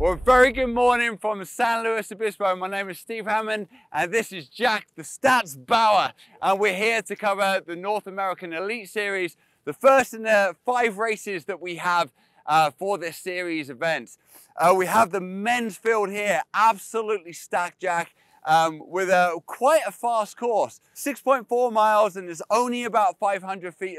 Well, very good morning from San Luis Obispo. My name is Steve Hammond, and this is Jack the Stats Bauer. And we're here to cover the North American Elite Series, the first in the five races that we have uh, for this series event. Uh, we have the men's field here, absolutely stacked, Jack um, with a quite a fast course, 6.4 miles and there's only about 500 feet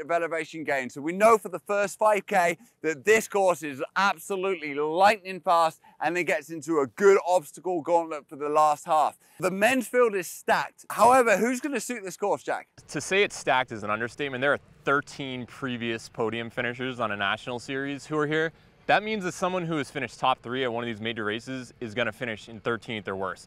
of elevation gain. So we know for the first 5K that this course is absolutely lightning fast and it gets into a good obstacle gauntlet for the last half. The men's field is stacked. However, who's going to suit this course, Jack? To say it's stacked is an understatement. There are 13 previous podium finishers on a national series who are here. That means that someone who has finished top three at one of these major races is going to finish in 13th or worse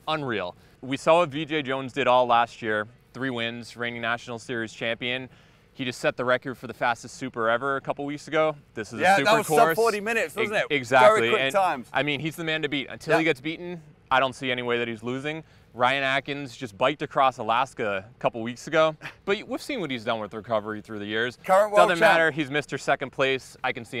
unreal. We saw what VJ Jones did all last year, three wins, reigning National Series champion. He just set the record for the fastest super ever a couple weeks ago. This is yeah, a super that was course. sub 40 minutes, wasn't it? Exactly. Very quick and, times. I mean, he's the man to beat. Until yeah. he gets beaten, I don't see any way that he's losing. Ryan Atkins just biked across Alaska a couple weeks ago, but we've seen what he's done with recovery through the years. Current world Doesn't champ. matter. He's Mr. Second Place. I can see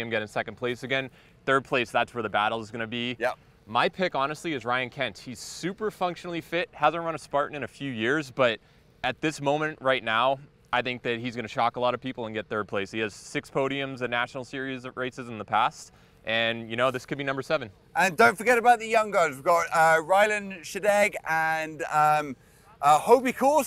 him getting second place again. Third place, that's where the battle is going to be. Yep. My pick, honestly, is Ryan Kent. He's super functionally fit, hasn't run a Spartan in a few years, but at this moment right now, I think that he's going to shock a lot of people and get third place. He has six podiums at National Series races in the past, and you know this could be number seven. And don't forget about the young guys. We've got uh, Rylan Shadeg and um, uh, Hobie Call's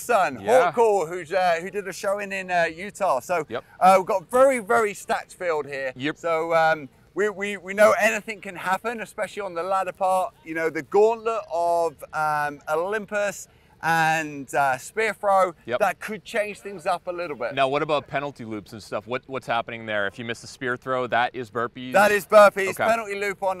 son, Yeah. Call, who's uh, who did a showing in uh, Utah. So Yep. uh, we've got very very stacked field here. Yep. So. Um, we, we, we know anything can happen, especially on the ladder part. You know, the gauntlet of um, Olympus and uh, spear throw, Yep. that could change things up a little bit. Now, what about penalty loops and stuff? What, what's happening there? If you miss the spear throw, that is burpees. That is burpees, Okay. penalty loop on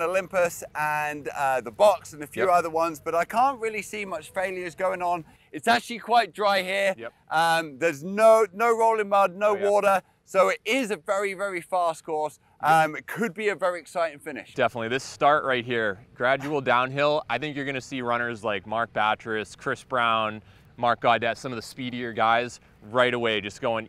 Olympus and uh, the box and a few Yep. other ones, but I can't really see much failures going on. It's actually quite dry here. Yep. Um, there's no no rolling mud, no Oh, water, so it is a very very fast course. Um, it could be a very exciting finish. Definitely. This start right here, gradual downhill, I think you're going to see runners like Mark Batres, Chris Brown, Mark Gaudet, some of the speedier guys right away, just going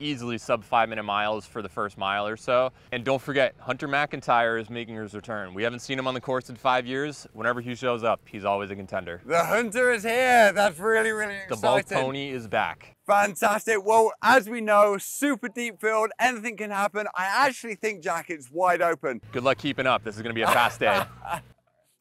easily sub five minute miles for the first mile or so. And don't forget, Hunter McIntyre is making his return. We haven't seen him on the course in five years. Whenever he shows up, he's always a contender. The hunter is here. That's really really The bald pony is back. Fantastic. Well, as we know, super deep field, anything can happen. I actually think Jack it's wide open. Good luck keeping up. This is going to be a fast day.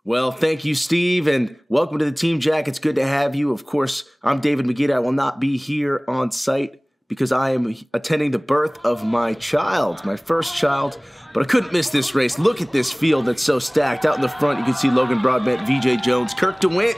Well, thank you, Steve, and welcome to the Team Jack. It's good to have you. Of course, I'm David McGee. I will not be here on site because I am attending the birth of my child, my first child. But I couldn't miss this race. Look at this field that's so stacked. Out in the front, you can see Logan Broadbent, VJ Jones, Kirk DeWitt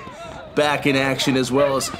back in action, as well as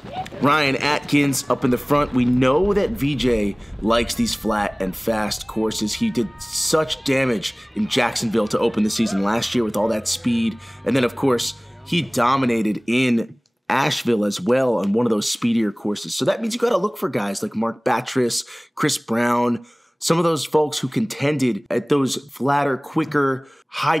Ryan Atkins up in the front. We know that VJ likes these flat and fast courses. He did such damage in Jacksonville to open the season last year with all that speed. And then, of course, he dominated in Asheville as well on one of those speedier courses. So that means you got to look for guys like Mark Batres, Chris Brown, some of those folks who contended at those flatter, quicker, high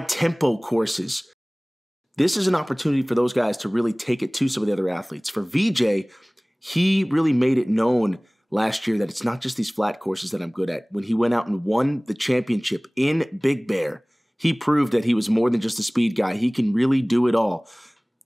tempo courses. This is an opportunity for those guys to really take it to some of the other athletes. For VJ, he really made it known last year that it's not just these flat courses that I'm good at. When he went out and won the championship in Big Bear, he proved that he was more than just a speed guy. He can really do it all.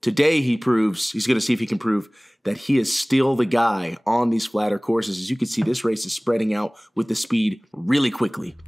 Today, he proves, he's going to see if he can prove that he is still the guy on these flatter courses. As you can see, this race is spreading out with the speed really quickly.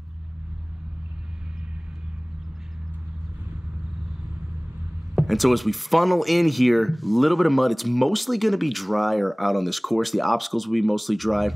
And so as we funnel in here, a little bit of mud. It's mostly going to be drier out on this course. The obstacles will be mostly dry.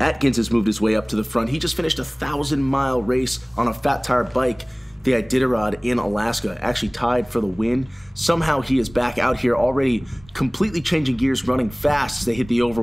Atkins has moved his way up to the front. He just finished a thousand mile race on a fat tire bike, the Iditarod in Alaska, actually tied for the win. Somehow he is back out here already completely changing gears, running fast as they hit the over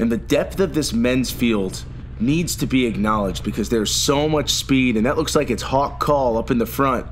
And the depth of this men's field needs to be acknowledged because there's so much speed, and that looks like it's Hawk Call up in the front.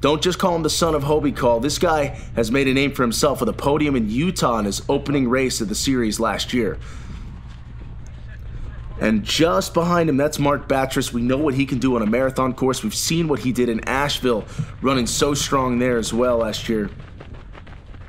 Don't just call him the son of Hobie Call. This guy has made a name for himself with a podium in Utah in his opening race of the series last year. And just behind him, that's Mark Batres. We know what he can do on a marathon course. We've seen what he did in Asheville, running so strong there as well last year.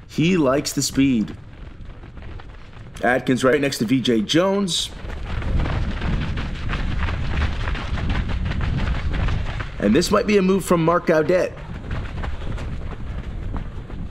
He likes the speed. Atkins right next to VJ Jones. And this might be a move from Mark Gaudet.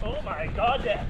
Oh my god, Dad.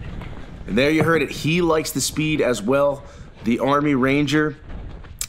And there you heard it. He likes the speed as well. The Army Ranger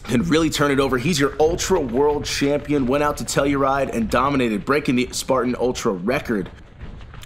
can really turn it over. He's your Ultra World Champion. Went out to Telluride and dominated, breaking the Spartan Ultra record.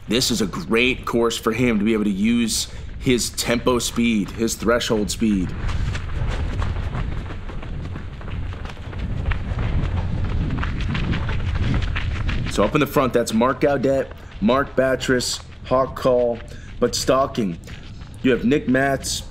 This is a great course for him to be able to use his tempo speed, his threshold speed. So up in the front, that's Mark Gaudet, Mark Batres, Hawk Call, but stalking. You have Nick Matz,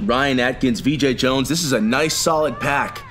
Ryan Atkins, VJ Jones. This is a nice solid pack.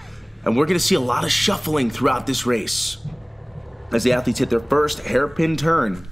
And we're going to see a lot of shuffling throughout this race as the athletes hit their first hairpin turn.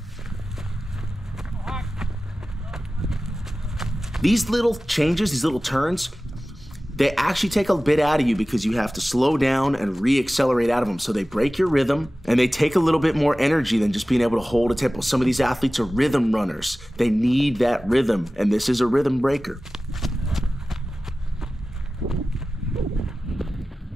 These little changes, these little turns, they actually take a bit out of you because you have to slow down and re-accelerate out of them. So they break your rhythm and they take a little bit more energy than just being able to hold a tempo. Some of these athletes are rhythm runners. They need that rhythm, and this is a rhythm breaker.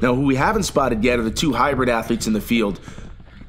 Now, who we haven't spotted yet are the two hybrid athletes in the field.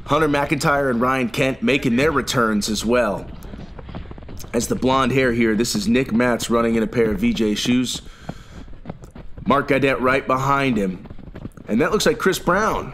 Hunter McIntyre and Ryan Kent making their returns as well. As the blonde hair here, this is Nick Matz running in a pair of VJ shoes. Mark Gaudet right behind him. And that looks like Chris Brown.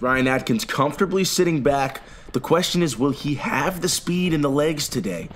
Ryan Atkins comfortably sitting back. The question is, will he have the speed and the legs today?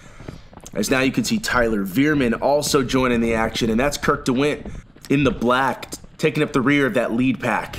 As now you can see Tyler Veerman also joining the action, and that's Kirk DeWitt in the black, taking up the rear of that lead pack.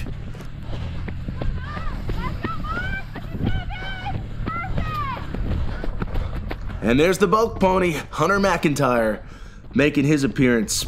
And there's the bulk pony, Hunter McIntyre, making his appearance.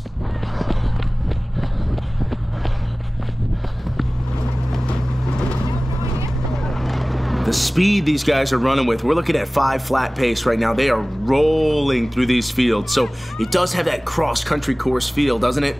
The speed these guys are running with, we're looking at five flat pace right now. They are rolling through these fields. So it does have that cross country course feel, doesn't it?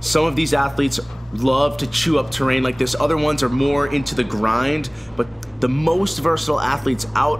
Some of these athletes love to chew up terrain like this. Other ones are more into the grind, but the most versatile athletes out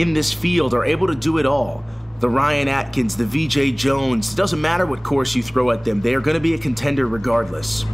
in this field are able to do it all. The Ryan Atkins, the VJ Jones, it doesn't matter what course you throw at them, they are going to be a contender regardless.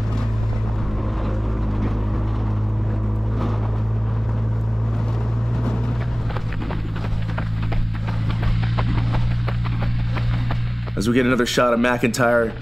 As we get another shot of McIntyre,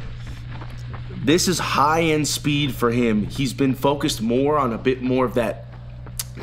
this is high end speed for him. He's been focused more on a bit more of that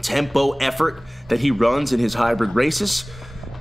tempo effort that he runs in his hybrid races.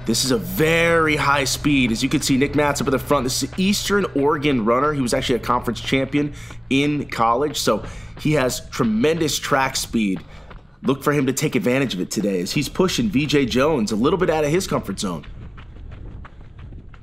This is a very high speed. As you can see, Nick Matz up at the front. This is an Eastern Oregon runner. He was actually a conference champion in college, so he has tremendous track speed. Look for him to take advantage of it today as he's pushing VJ Jones a little bit out of his comfort zone.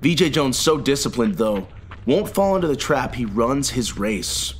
VJ Jones so disciplined though, won't fall into the trap. He runs his race.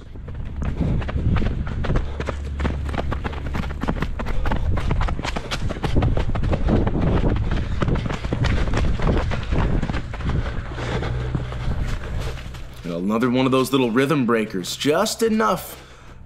Another one of those little rhythm breakers, just enough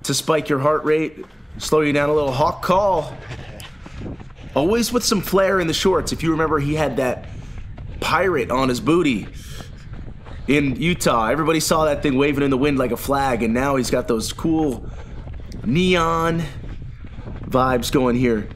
to spike your heart rate, slow you down a little. Hawk Call. Always with some flair in the shorts. If you remember, he had that pirate on his booty in Utah. Everybody saw that thing waving in the wind like a flag, and now he's got those cool neon vibes going here.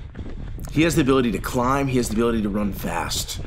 He has the ability to climb, he has the ability to run fast.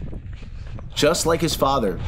Just like his father.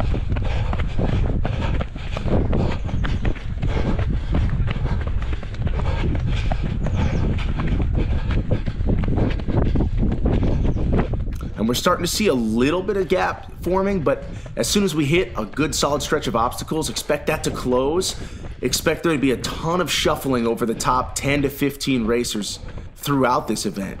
Starting to see a little bit of gap forming, but as soon as we hit a good solid stretch of obstacles, expect that to close. Expect there to be a ton of shuffling over the top 10 to 15 racers throughout this event.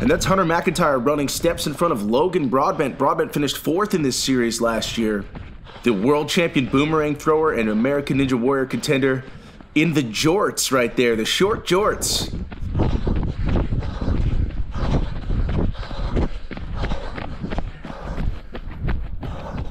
And that's Hunter McIntyre running steps in front of Logan Broadbent. Broadbent finished fourth in this series last year. The world champion boomerang thrower and American Ninja Warrior contender in the jorts right there, the short jorts.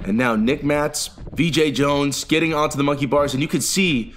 And now Nick Matz, VJ Jones getting onto the monkey bars, and you can see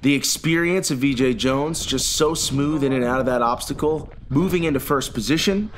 The experience of VJ Jones, just so smooth in and out of that obstacle, moving into first position.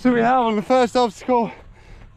So we have on the first obstacle,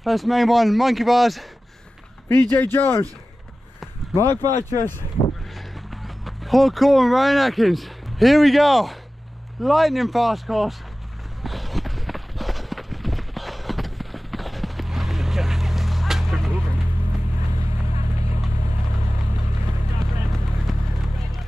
first main one, monkey bars, VJ Jones, Mark Batres, Hawk Call and Ryan Atkins. Here we go, lightning fast course.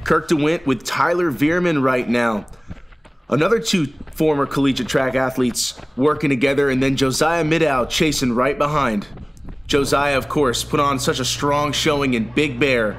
Kirk DeWitt with Tyler Veerman right now. Another two former collegiate track athletes working together, and then Josiah Middaugh chasing right behind. Josiah, of course, put on such a strong showing in Big Bear,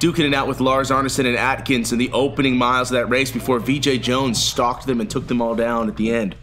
duking it out with Lars Arneson and Atkins in the opening miles of that race before VJ Jones stalked them and took them all down at the end.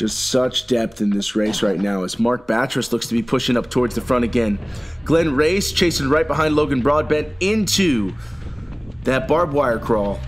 Just such depth in this race right now as Mark Batres looks to be pushing up towards the front again. Glenn Racz chasing right behind Logan Broadbent into that barbed wire crawl.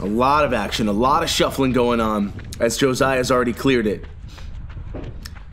A lot of action, a lot of shuffling going on as Josiah's already cleared it.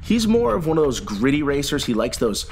He's more of one of those gritty racers. He likes those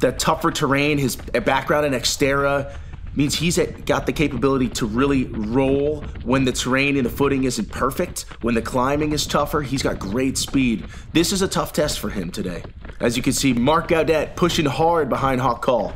that tougher terrain. His background in Xterra means he's got the capability to really roll when the terrain and the footing isn't perfect. When the climbing is tougher, he's got great speed. This is a tough test for him today. As you can see, Mark Gaudet pushing hard behind Hawk Call.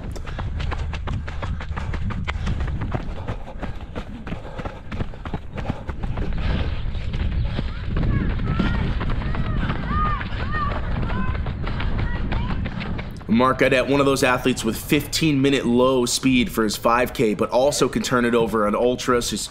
Mark Gaudet, one of those athletes with 15 minute low speed for his 5K, but also can turn it over on ultras. He's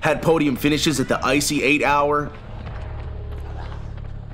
had podium finishes at the Icy 8 hour,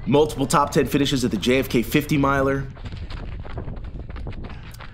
multiple top 10 finishes at the JFK 50 miler.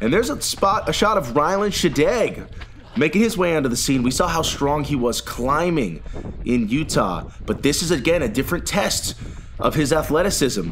And there's a spot, a shot of Rylan Shadeg making his way onto the scene. We saw how strong he was climbing in Utah, but this is again a different test of his athleticism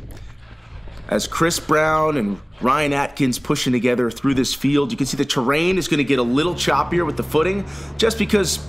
as Chris Brown and Ryan Atkins pushing together through this field. You can see the terrain is going to get a little choppier with the footing just because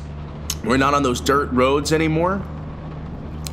we're not on those dirt roads anymore,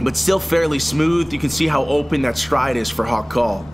but still fairly smooth. You can see how open that stride is for Hawk Call.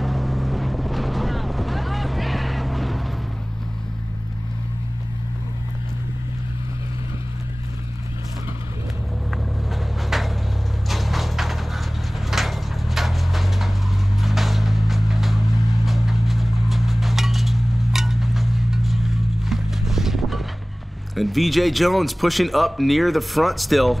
And VJ Jones pushing up near the front still.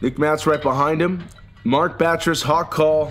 Nick Matz right behind him. Mark Batres, Hawk Call.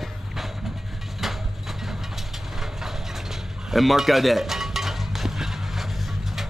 And Mark Gaudet.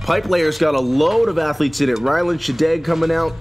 Pipe Layer's got a load of athletes in it. Rylan Shadeg coming out.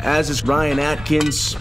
As is Ryan Atkins.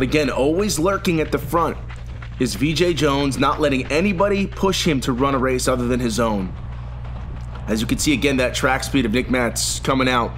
But again, always lurking at the front is VJ Jones, not letting anybody push him to run a race other than his own. As you can see again, that track speed of Nick Matz coming out.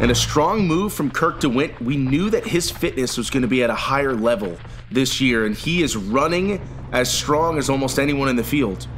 And a strong move from Kirk DeWitt. We knew that his fitness was going to be at a higher level this year, and he is running as strong as almost anyone in the field.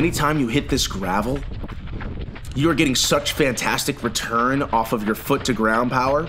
Anytime you hit this gravel, you are getting such fantastic return off of your foot to ground power.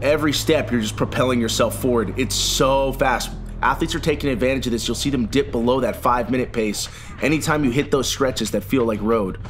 Every step, you're just propelling yourself forward. It's so fast. Athletes are taking advantage of this. You'll see them dip below that five minute pace anytime you hit those stretches that feel like road.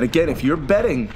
And again, if you're betting,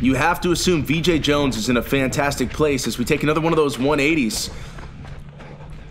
you have to assume VJ Jones is in a fantastic place as we take another one of those 180s.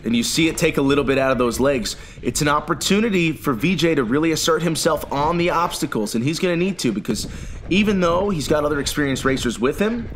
And you see it take a little bit out of those legs. It's an opportunity for VJ to really assert himself on the obstacles, and he's going to need to because even though he's got other experienced racers with him,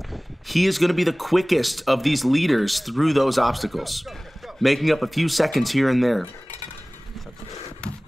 he is going to be the quickest of these leaders through those obstacles, making up a few seconds here and there.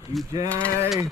VJ.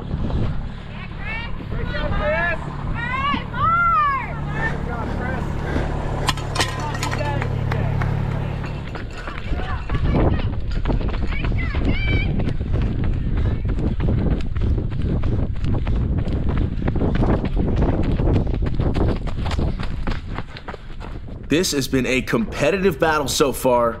This has been a competitive battle so far.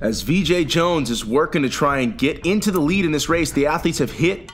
As VJ Jones is working to try and get into the lead in this race, the athletes have hit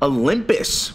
Olympus.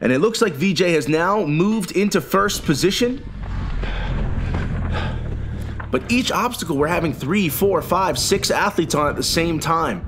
And it looks like VJ has now moved into first position. But each obstacle, we're having three, four, five, six athletes on at the same time.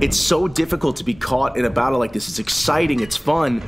It's so difficult to be caught in a battle like this. It's exciting, it's fun,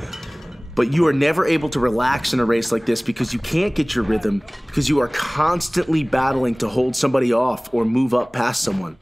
but you are never able to relax in a race like this because you can't get your rhythm because you are constantly battling to hold somebody off or move up past someone.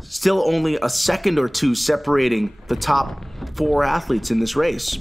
Still only a second or two separating the top four athletes in this race.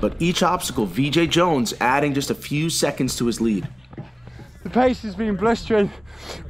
But each obstacle, VJ Jones adding just a few seconds to his lead. The pace has been blistering.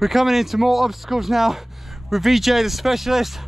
We're coming into more obstacles now with VJ the specialist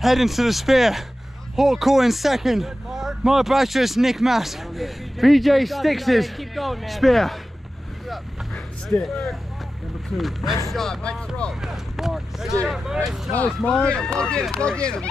heading to the spear. Hawk in second. Mark Batres, Nick Matz. VJ sticks his spear. Stick. Number two. Nice shot, nice throw. Mark. Nice shot. Nice Nice, Mark. Go get it, go get it.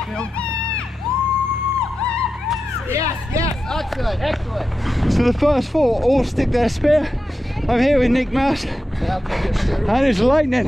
Yes, yes, excellent, excellent. So the first four all stick their spear. I'm here with Nick Matz. And it's lightning.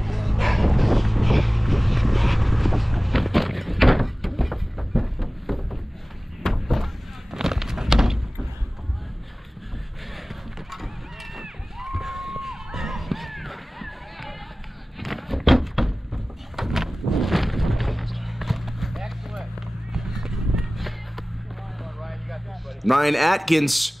Ryan Atkins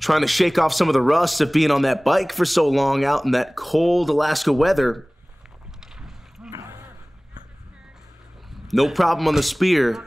trying to shake off some of the rust of being on that bike for so long out in that cold Alaska weather. No problem on the spear,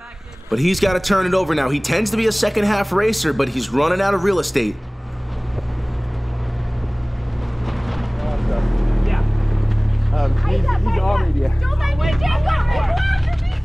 but he's got to turn it over now. He tends to be a second half racer, but he's running out of real estate.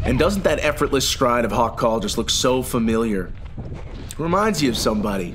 And doesn't that effortless stride of Hawk Call just look so familiar? Reminds you of somebody.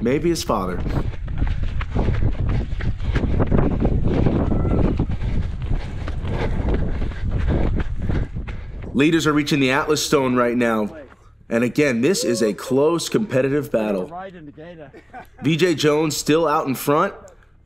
Maybe his father. Leaders are reaching the Atlas Stone right now. And again, this is a close competitive battle. Riding the gator. VJ Jones still out in front,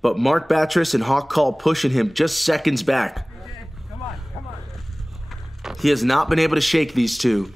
but Mark Batres and Hawk Call pushing him just seconds back. He has not been able to shake these two.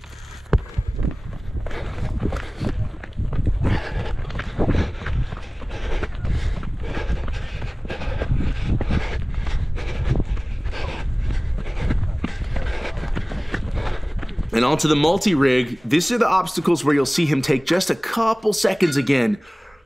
And onto the multi-rig. These are the obstacles where you'll see him take just a couple seconds again.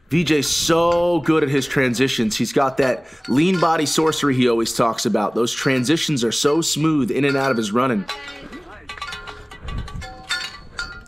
VJ's so good at his transitions. He's got that lean body sorcery he always talks about. Those transitions are so smooth in and out of his running.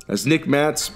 As Nick Matz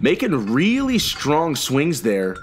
making really strong swings there,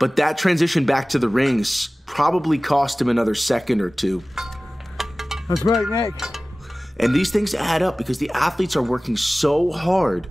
but that transition back to the rings probably cost him another second or two. That's right, Nick. And these things add up because the athletes are working so hard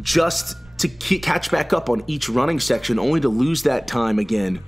just to catch back up on each running section, only to lose that time again.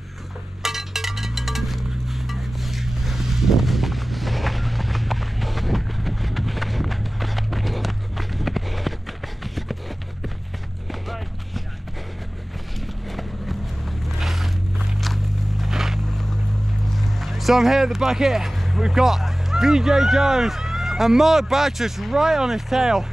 So I'm here at the bucket. We've got VJ Jones and Mark Batres right on his tail.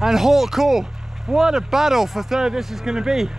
And Hawk Call. What a battle for third this is going to be.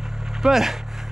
But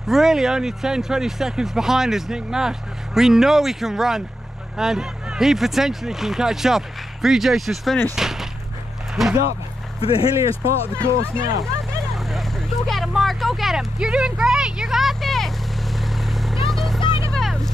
really only 10, 20 seconds behind is Nick Matz. We know he can run and he potentially can catch up. VJ's just finished. He's up for the hilliest part of the course now. Go get him, Mark. Go get him. You're doing great. You got this. Don't lose sight of him.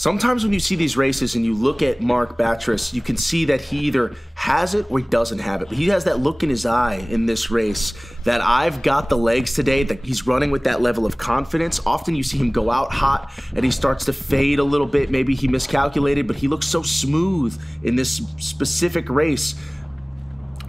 Sometimes when you see these races and you look at Mark Batres, you can see that he either has it or he doesn't have it. But he has that look in his eye in this race that I've got the legs today, that he's running with that level of confidence. Often you see him go out hot and he starts to fade a little bit. Maybe he miscalculated, but he looks so smooth in this specific race.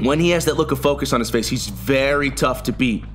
When he has that look of focus on his face, he's very tough to beat.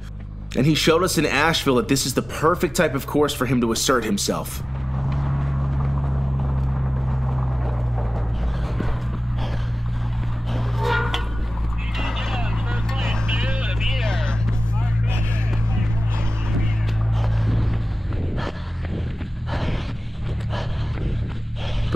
And he showed us in Asheville that this is the perfect type of course for him to assert himself.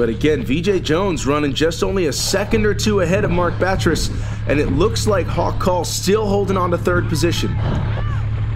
But again, VJ Jones running just only a second or two ahead of Mark Batres, and it looks like Hawk Call still holding on to third position.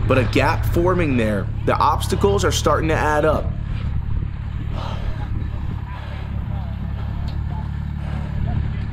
But a gap forming there. The obstacles are starting to add up.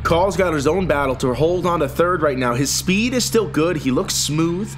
Call's got his own battle to hold on to third right now. His speed is still good. He looks smooth.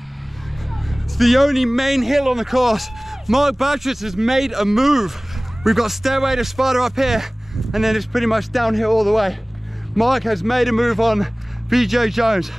It's the only main hill on the course. Mark Batres has made a move. We've got Stairway to Sparta up here, and then it's pretty much downhill all the way. Mark has made a move on VJ Jones.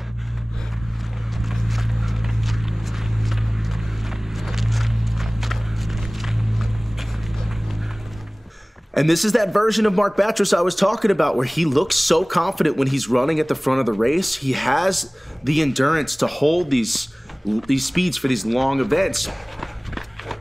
And this is that version of Mark Batres I was talking about where he looks so confident when he's running at the front of the race. He has the endurance to hold these these speeds for these long events.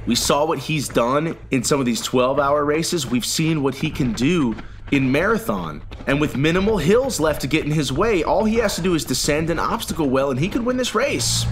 We saw what he's done in some of these 12-hour races. We've seen what he can do in marathon. And with minimal hills left to get in his way, all he has to do is descend an obstacle well and he could win this race.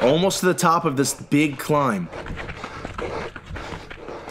Almost to the top of this big climb.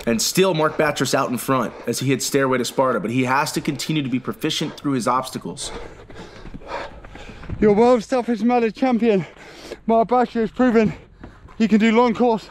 And still Mark Batres out in front as he hits Stairway to Sparta, but he has to continue to be proficient through his obstacles. Your world selfish medal champion, Mark Batres, has proven he can do long course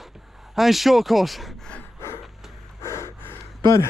and short course. But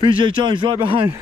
VJ Jones right behind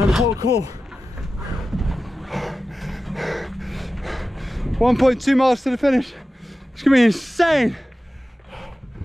and Hawk Call. 1.2 miles to the finish. It's gonna be insane.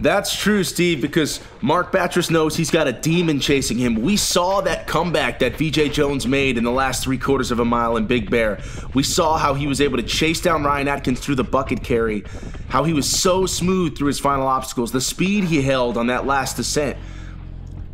That's true, Steve, because Mark Batres knows he's got a demon chasing him. We saw that comeback that VJ Jones made in the last three quarters of a mile in Big Bear. We saw how he was able to chase down Ryan Atkins through the bucket carry, how he was so smooth through his final obstacles, the speed he held on that last descent.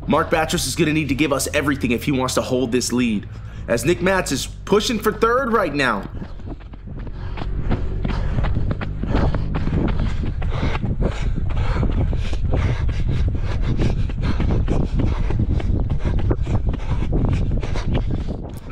Mark Batres is going to need to give us everything if he wants to hold this lead. As Nick Matz is pushing for third right now.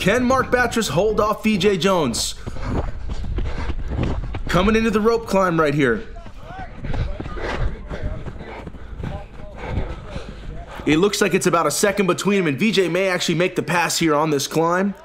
Can Mark Batres hold off VJ Jones? Coming into the rope climb right here. It looks like it's about a second between him, and VJ may actually make the pass here on this climb.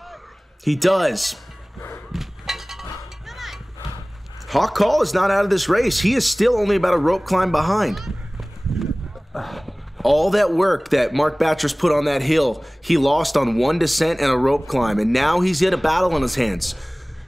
He does. Hawk Call is not out of this race. He is still only about a rope climb behind. All that work that Mark Batres put on that hill, he lost on one descent and a rope climb, and now he's got a battle on his hands.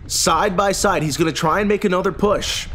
Side by side, he's going to try and make another push.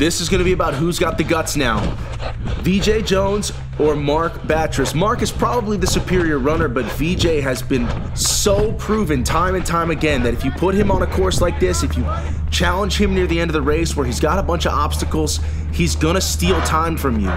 This is going to be about who's got the guts now. VJ Jones or Mark Batres. Mark is probably the superior runner, but VJ has been so proven time and time again that if you put him on a course like this, if you challenge him near the end of the race where he's got a bunch of obstacles, he's going to steal time from you.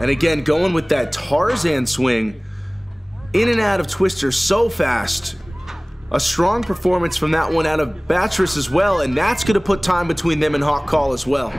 And again, going with that Tarzan swing, in and out of Twister so fast. A strong performance from that one out of Batres as well, and that's going to put time between them and Hawk Call as well.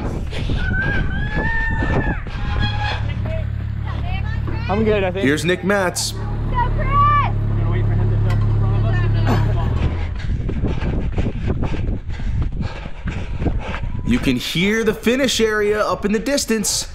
I'm good, I think. Here's Nick Matz. Go, Chris! Gonna wait for him to jump in front of us and then I'll follow. You can hear the finish area up in the distance.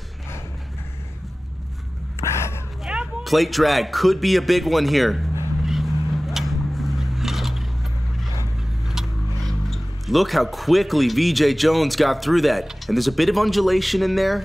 Plate drag could be a big one here. Look how quickly VJ Jones got through that. And there's a bit of undulation in there.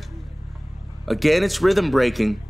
Again, it's rhythm breaking.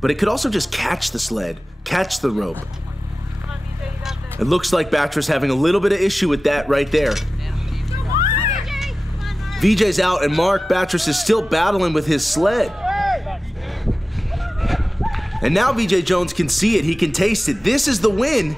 But it could also just catch the sled, catch the rope. It looks like Batres having a little bit of issue with that right there. VJ! VJ's out and Mark Batres is still battling with his sled. And now VJ Jones can see it, he can taste it. This is the win.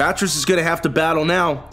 Batres is gonna have to battle now.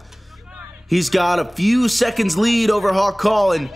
He's got a few seconds lead over Hawk Call, and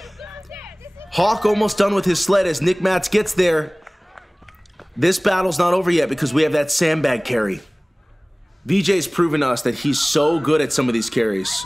Hawk almost done with his sled as Nick Matz gets there. This battle's not over yet because we have that sandbag carry. VJ's proven us that he's so good at some of these carries.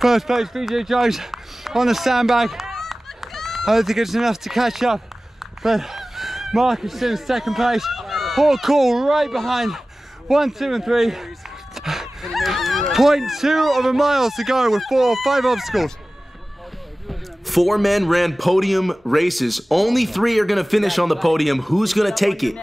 First place, VJ Jones on the sandbag. I don't think it's enough to catch up, but Mark is still in second place. Hawk Call right behind one, two, and three. Point two of a mile to go with four, five obstacles. Four men ran podium races. Only three are going to finish on the podium. Who's going to take it?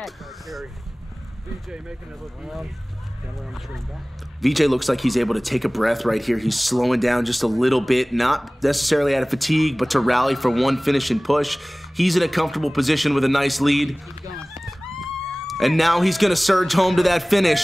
VJ looks like he's able to take a breath right here. He's slowing down just a little bit, not necessarily out of fatigue, but to rally for one finish and push. He's in a comfortable position with a nice lead. And now he's going to surge home to that finish.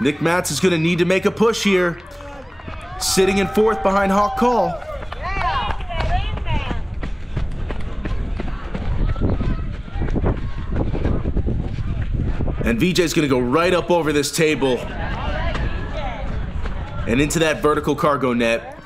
Nick Matz is going to need to make a push here. Sitting in fourth behind Hawk Call. And VJ's to go right up over this table and into that vertical cargo net.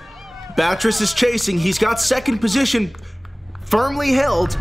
Batres is chasing. He's got second position firmly held.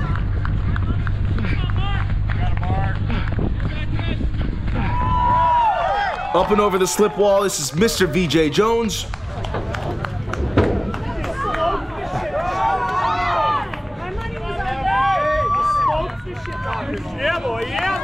Up and over the slip wall. This is Mr. VJ Jones.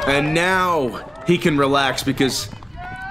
And now he can relax because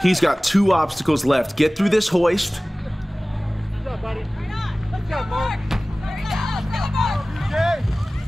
he's got two obstacles left. Get through this hoist.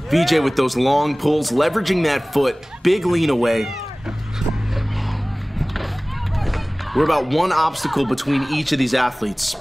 VJ with those long pulls, leveraging that foot, big lean away. We're about one obstacle between each of these athletes.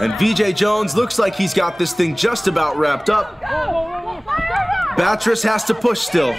And VJ Jones looks like he's got this thing just about wrapped up. Batres has to push still.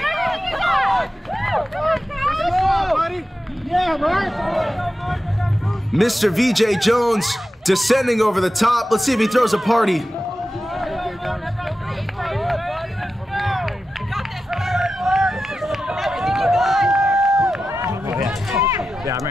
Mr. VJ Jones descending over the top. Let's see if he throws a party.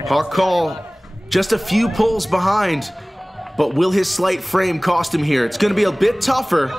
Hawk Call just a few pulls behind, but will his slight frame cost him here? It's going to be a bit tougher.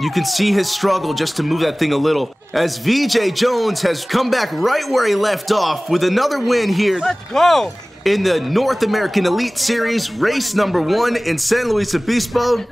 You can see his struggle just to move that thing a little. As VJ Jones has come back right where he left off with another win here. Let's Go! In the North American Elite Series, race number one in San Luis Obispo.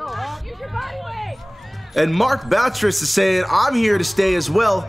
And Mark Batres is saying, I'm here to stay as well.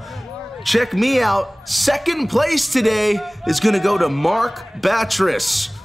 Check me out. Second place today is going to go to Mark Batres.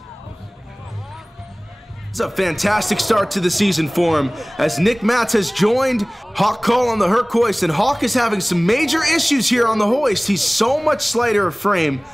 It's a fantastic start to the season for him as Nick Matz has joined Hawk Call on the Herc hoist, and Hawk is having some major issues here on the hoist. He's so much slighter of frame.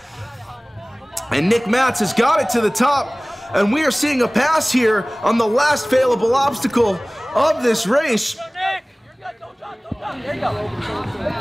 And Nick Matz has got it to the top, and we are seeing a pass here on the last failable obstacle of this race.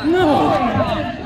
No.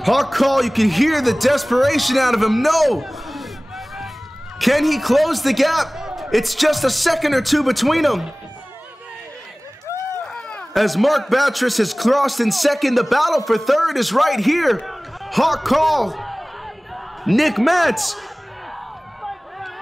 Hawk Call, you can hear the desperation out of him. No! Can he close the gap? It's just a second or two between them. As Mark Batres has crossed in second, the battle for third is right here. Hawk Call, Nick Matz.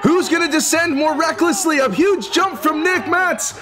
Who's gonna descend more recklessly? A huge jump from Nick Matz.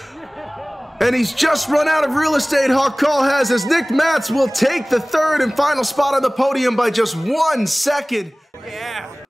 And he's just run out of real estate, Hawk Call has, as Nick Matz will take the third and final spot on the podium by just one second.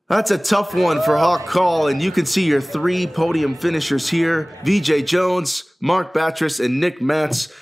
That's a tough one for Hawk Call, and you can see your three podium finishers here VJ Jones, Mark Batres, and Nick Matz.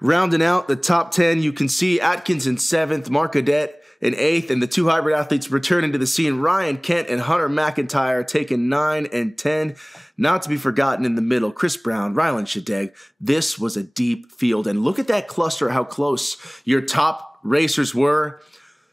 Rounding out the top 10, you can see Atkins in seventh, Mark Gaudet in eighth, and the two hybrid athletes returning to the scene Ryan Kent and Hunter McIntyre taking nine and 10. Not to be forgotten in the middle, Chris Brown, Rylan Shadeg. This was a deep field, and look at that cluster, how close your top racers were.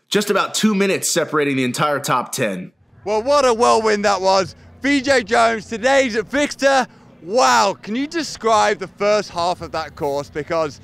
Just about two minutes separating the entire top 10. Well, what a whirlwind that was. VJ Jones, today's at Victor. Wow, can you describe the first half of that course? Because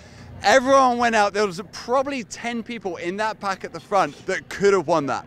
everyone went out, there was probably 10 people in that pack at the front that could have won that.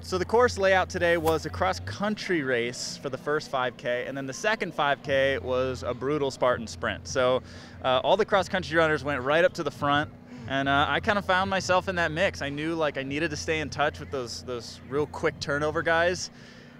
So the course layout today was a cross-country race for the first 5K, and then the second 5K was a brutal Spartan sprint. So uh, all the cross-country runners went right up to the front, and uh, I kind of found myself in that mix. I knew like I needed to stay in touch with those those real quick turnover guys,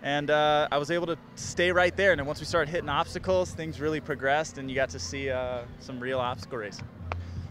and uh, I was able to stay right there. And then once we started hitting obstacles, things really progressed, and you got to see uh, some real obstacle racing.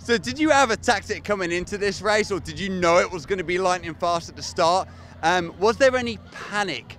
So did you have a tactic coming into this race or did you know it was going to be lightning fast at the start? Um, was there any panic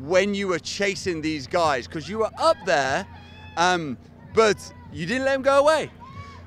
when you were chasing these guys? Because you were up there, um, but you didn't let them go away.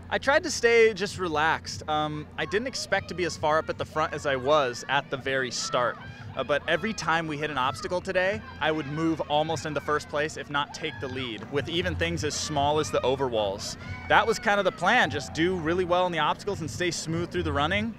I tried to stay just relaxed. Um, I didn't expect to be as far up at the front as I was at the very start. Uh, but every time we hit an obstacle today, I would move almost in the first place, if not take the lead, with even things as small as the overwalls. That was kind of the plan, just do really well in the obstacles and stay smooth through the running.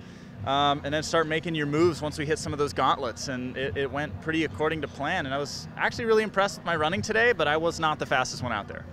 Um, and then start making your moves once we hit some of those gauntlets. And it, it went pretty according to plan. And I was actually really impressed with my running today, but I was not the fastest one out there.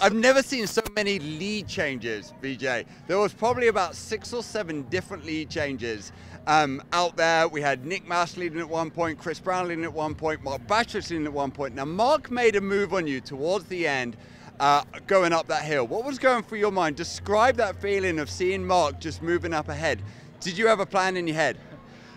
I've never seen so many lead changes, VJ. There was probably about six or seven different lead changes um, out there. We had Nick Matz leading at one point, Chris Brown leading at one point, Mark Batres leading at one point. Now, Mark made a move on you towards the end, uh, going up that hill. What was going through your mind? Describe that feeling of seeing Mark just moving up ahead. Did you have a plan in your head?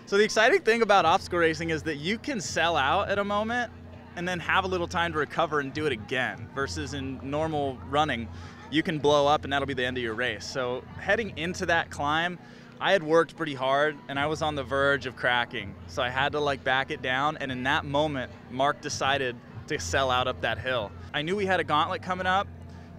So the exciting thing about obstacle racing is that you can sell out at a moment and then have a little time to recover and do it again versus in normal running you can blow up and that'll be the end of your race so heading into that climb i had worked pretty hard and i was on the verge of cracking. So i had to like back it down and in that moment mark decided to sell out up that hill. I knew we had a gauntlet coming up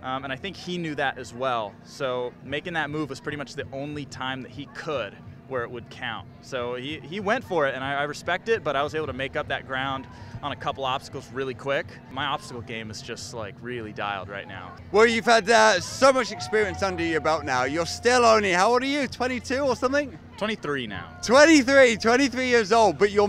um, and i think he knew that as well. So making that move was pretty much the only time that he could where it would count. So he, he went for it, and I, I, respect it, but I was able to make up that ground on a couple obstacles really quick. My obstacle game is just like really dialed right now. Well, you've had uh, so much experience under your belt now. You're still only, how old are you, 22 or something? 23 now. 23, 23 years old, but your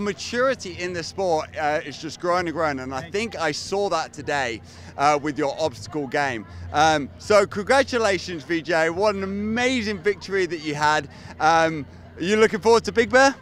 maturity in the sport uh, is just growing and growing, and I think I saw that today uh, with your obstacle game. Um, so congratulations, VJ. What an amazing victory that you had. Um, are you looking forward to Big Bear?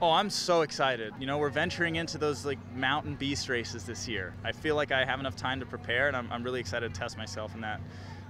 Oh, I'm so excited. You know, we're venturing into those like mountain beast races this year. I feel like I have enough time to prepare, and I'm, I'm really excited to test myself in that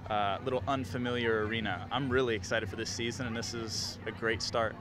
uh, little unfamiliar arena. I'm really excited for this season, and this is a great start.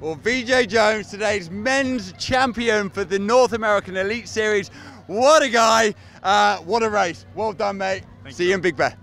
Well, VJ Jones, today's men's champion for the North American Elite Series. What a guy. Uh, what a race. Well done, mate. Thanks See you in Big Bear.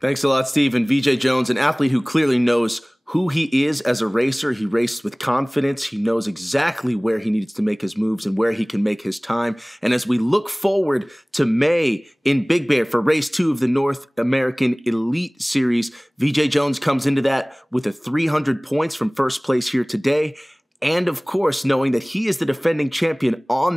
Thanks a lot, Steve. And VJ Jones, an athlete who clearly knows who he is as a racer. He raced with confidence. He knows exactly where he needs to make his moves and where he can make his time. And as we look forward to May in Big Bear for race two of the North American Elite Series, VJ Jones comes into that with a 300 points from first place here today. And of course, knowing that he is the defending champion on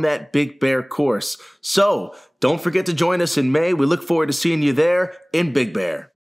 that Big Bear course. So don't forget to join us in May. We look forward to seeing you there in Big Bear.